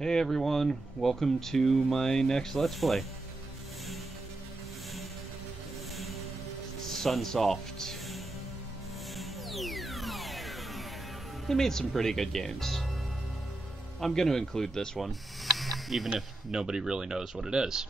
Hey everyone, welcome to my next Let's Play. Sunsoft. They made some pretty good games. I'm going to include this one, even if nobody really knows what it is.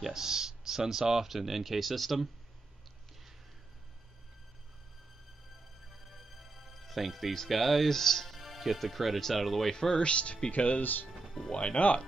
Yes, Sunsoft and NK System. Thank these guys. Get the credits out of the way first, because why not?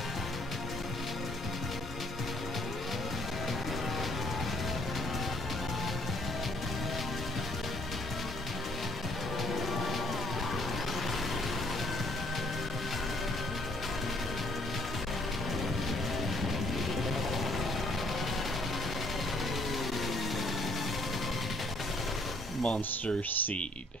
Monster Seed.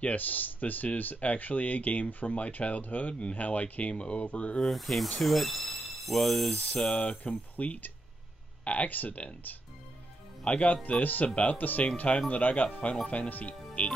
Yes, this is actually a game from my childhood, and how I came over, came to it, was a complete accident. I got this about the same time that I got Final Fantasy VIII.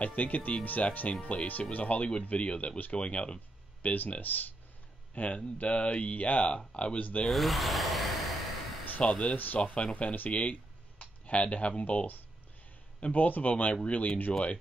I think at the exact same place. It was a Hollywood video that was going out of business. And, uh, yeah, I was there, saw this, saw Final Fantasy VIII, had to have them both. And both of them I really enjoy.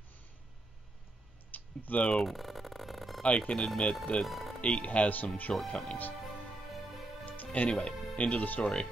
Though, I can admit that 8 has some shortcomings. Anyway, into the story.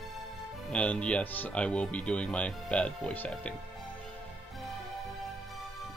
And yes, I will be doing my bad voice acting.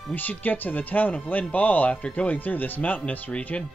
We should get to the town of Len Ball after going through this mountainous region.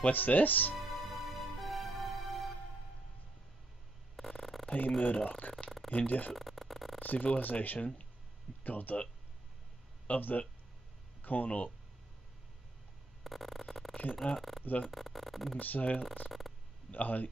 What's this? Hey Murdoch, in diff- civilization, God the of the corner. Can out the sails. I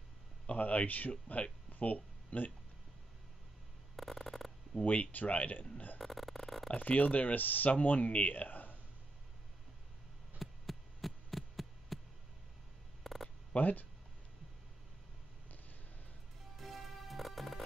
I, I should make for me. Wait, Dryden. I feel there is someone near. What?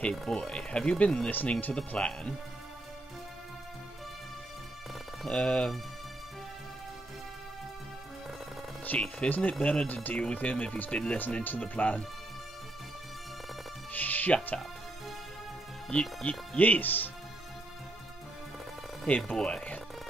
Hey boy, have you been listening to the plan? Uh, Chief, isn't it better to deal with him if he's been listening to the plan? shut up. Y- y- yes! Hey boy,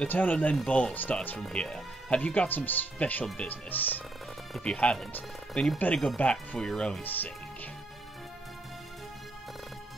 the town of Len Ball starts from here. Have you got some special business? If you haven't, then you better go back for your own sake.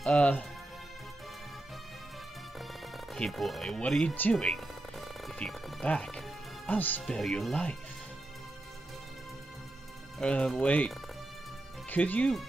Uh, Hey boy, what are you doing? If you go back, I'll spare your life. uh, wait. Could you?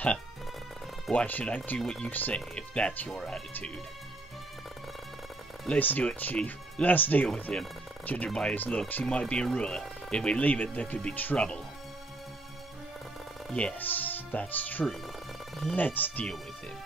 Ha! Why should I do what you say if that's your attitude? Let's do it, Chief. Let's deal with him. Judging by his looks, he might be a ruler. If we leave it, there could be trouble. Yes, that's true. Let's deal with him.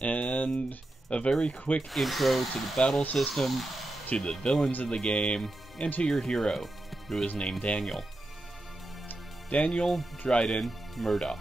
And a very quick intro to the battle system, to the villains of the game, and to your hero, who is named Daniel. Daniel Dryden Murdoch.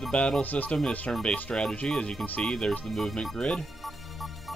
The battle system is turn-based strategy. As you can see, there's the movement grid.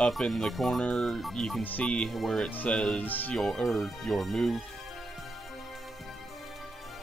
Up in the corner, you can see where it says your or your move,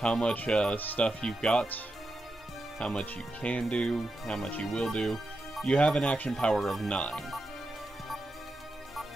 how much uh, stuff you've got, how much you can do, how much you will do. You have an action power of 9.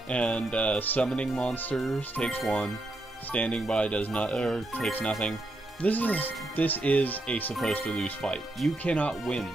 And uh, summoning monsters takes 1, standing by does not or takes nothing. This is this is a supposed to lose fight. You cannot win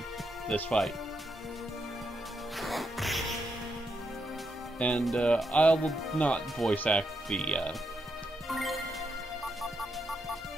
this fight. And uh, I will not voice act the. Uh,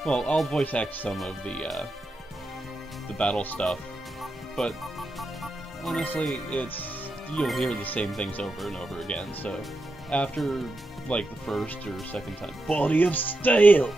well, I'll voice act some of the uh, the battle stuff, but honestly, it's you'll hear the same things over and over again. So after like the first or second time, Body of steel!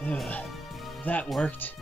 That worked.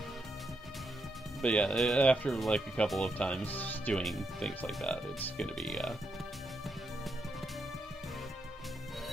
But yeah, after like a couple of times doing things like that, it's gonna be. Uh...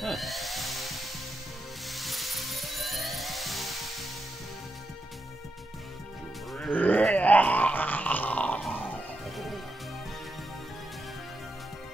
Huh.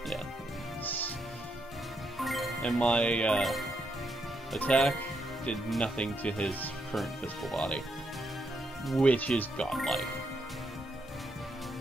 Yeah. And my uh, attack did nothing to his current physical body, which is godlike.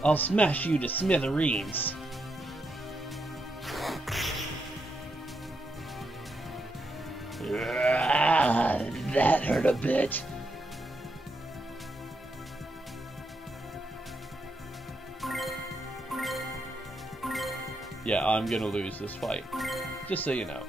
I'll smash you to smithereens. Ah, that hurt a bit. Yeah, I'm gonna lose this fight. Just so you know.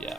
Yeah.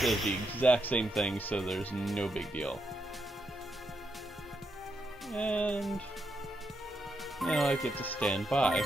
Does the exact same thing, so there's no big deal. And now I get to stand by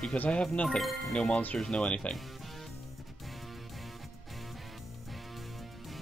because I have nothing. No monsters, no anything.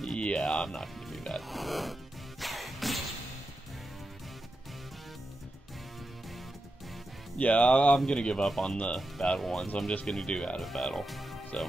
Yeah, I'm not gonna do that. Yeah, I'm gonna give up on the battle ones. I'm just gonna do out of battle. So.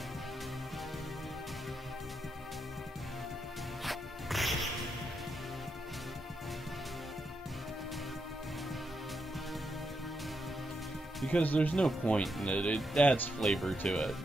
Because there's no point in it. It adds flavor to it.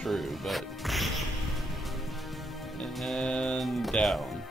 True, but. And down.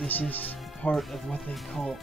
This is part of what they call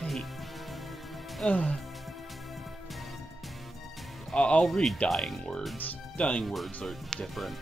fate. Ugh. I'll read dying words. Dying words are different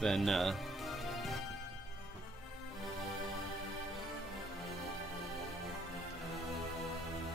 than uh,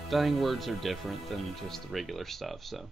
dying words are different than just the regular stuff. So,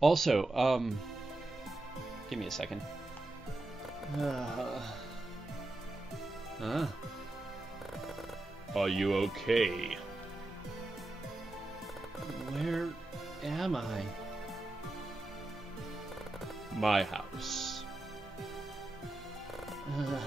also, um, give me a second. Uh, huh? Are you okay? Where am I? My house. Ugh.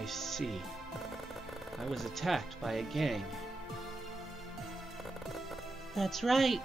I see. I was attacked by a gang. That's right.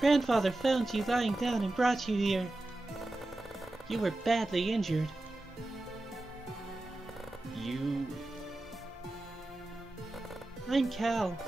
Grandfather found you lying down and brought you here. You were badly injured. You I'm Cal.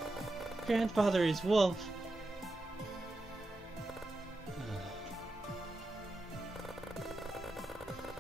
Grandfather is Wolf.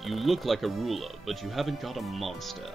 You look like a ruler, but you haven't got a monster.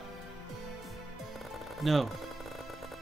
No.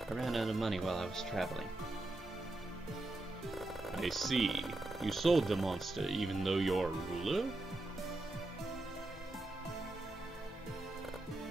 I ran out of money while I was traveling. I see. You sold the monster even though you're a ruler?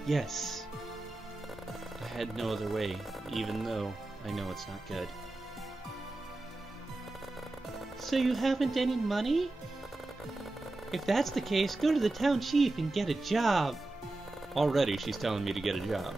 Yes. I had no other way, even though I know it's not good. So you haven't any money? If that's the case, go to the town chief and get a job. Already she's telling me to get a job.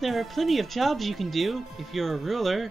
There are plenty of jobs you can do if you're a ruler.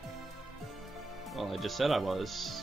Well, I just said I was.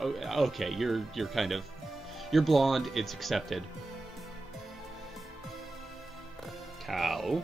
Oh, okay, you're you're kind of you're blonde. It's accepted. Cow.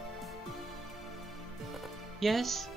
Yes?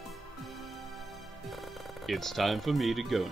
It's time for me to go now.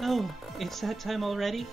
Oh, it's that time already?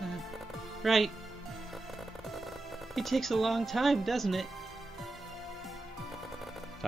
Uh, right. It takes a long time, doesn't it?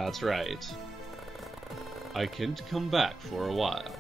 That's right. I can't come back for a while,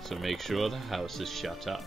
so make sure the house is shut up.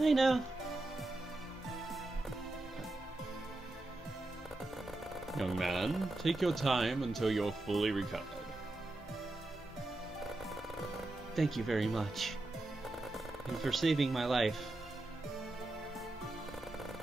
I know. Young man, take your time until you're fully recovered. Thank you very much. And for saving my life.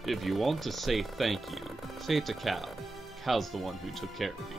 If you want to say thank you, say it to Cal. Cal's the one who took care of you.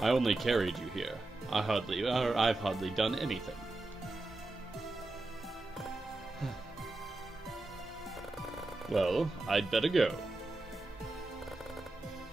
I only carried you here. I hardly, or I've hardly done anything. well, I'd better go.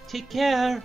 Take care.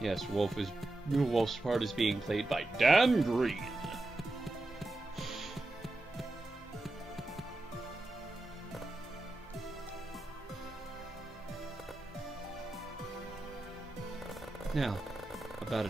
Yes, Wolf is Wolf's part is being played by Dan Green.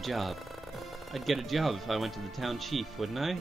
Job. I'd get a job if I went to the town chief, wouldn't I?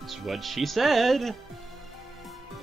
That's what she said.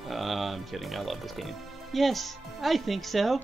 Uh, I'm kidding. I love this game. Yes, I think so.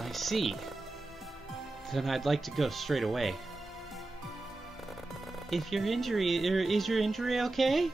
I see. Then I'd like to go straight away. If your injury er, is your injury okay?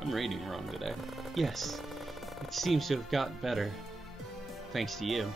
I'm reading wrong today. Yes. It seems to have gotten better. Thanks to you.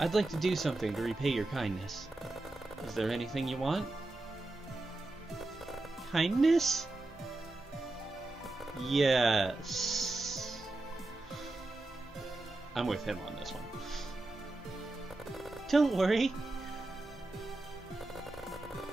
I'd like to do something to repay your kindness. Is there anything you want? Kindness? Yes. I'm with him on this one. Don't worry.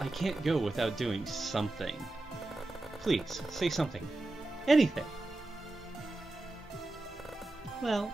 I can't go without doing something. Please, say something. Anything. Well,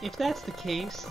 if that's the case,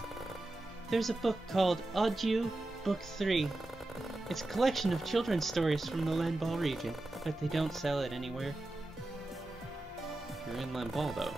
there's a book called Audiu Book 3. It's a collection of children's stories from the Lenbal region, but they don't sell it anywhere. You're in Lenbal, though.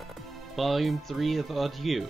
Volume 3 of Audiu.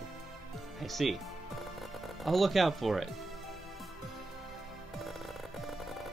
I see. I'll look out for it.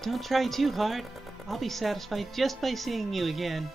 Don't try too hard. I'll be satisfied just by seeing you again.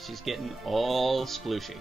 She's getting all splooshy.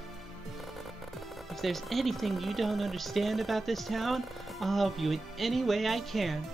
If there's anything you don't understand about this town, I'll help you in any way I can.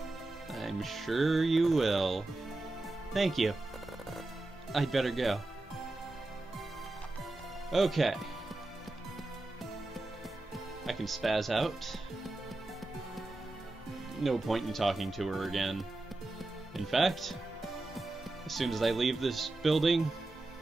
I'm sure you will. Thank you. I'd better go. Okay. I can spaz out. No point in talking to her again. In fact, as soon as I leave this building,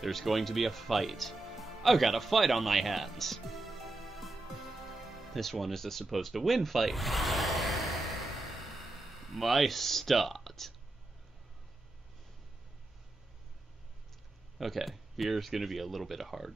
there's going to be a fight. I've got a fight on my hands. This one is a supposed to win fight. My start. Okay, here's gonna be a little bit of hard.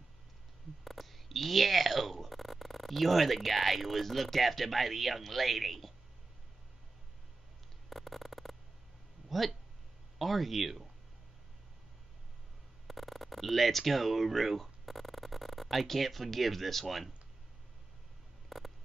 You! You're the guy who was looked after by the young lady. What are you? Let's go, Uru. I can't forgive this one.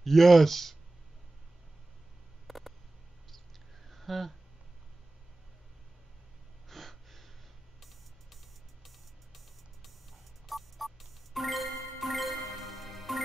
Yes. Huh?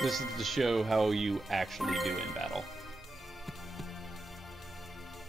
This is to show how you actually do in battle.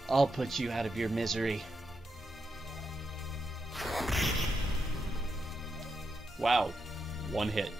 I'll put you out of your misery. Wow. One hit.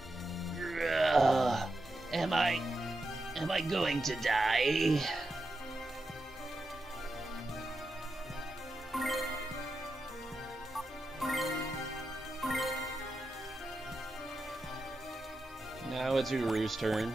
Uh, am I... Am I going to die? Now it's Uru's turn.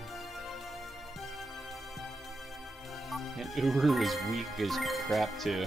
And Uru is weak as crap too.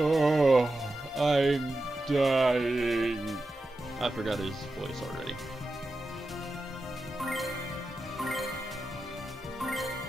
Oh, I'm dying. I forgot his voice already.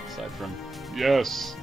Aside from, yes.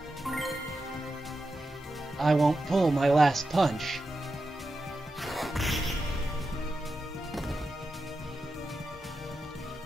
I won't pull my last punch.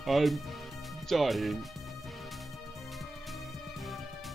I'm dying.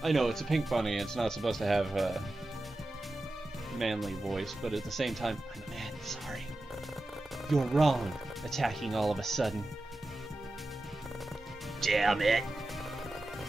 I know it's a pink bunny. It's not supposed to have a manly voice, but at the same time, I'm a man. Sorry. You're wrong, attacking all of a sudden. Damn it.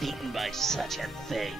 Beaten by such a thing.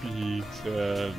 Beaten.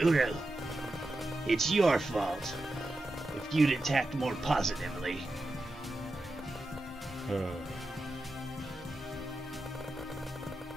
Uru, it's your fault. If you'd attacked more positively. Uh,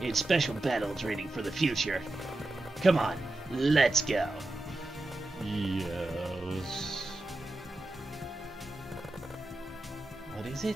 It's special battle training for the future. Come on, let's go. yes. What is it?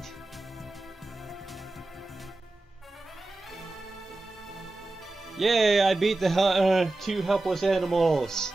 Yay! I beat the uh, two helpless animals.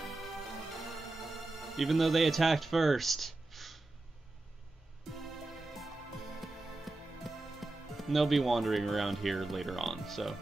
Even though they attacked first. And they'll be wandering around here later on, so.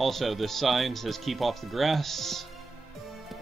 Also, the sign says keep off the grass.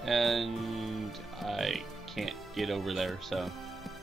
And I can't get over there, so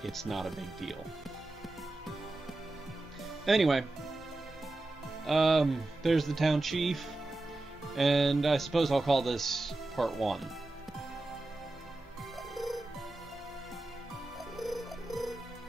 it's not a big deal. Anyway, um, there's the town chief, and I suppose I'll call this part one.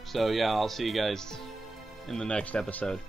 So yeah, I'll see you guys in the next episode.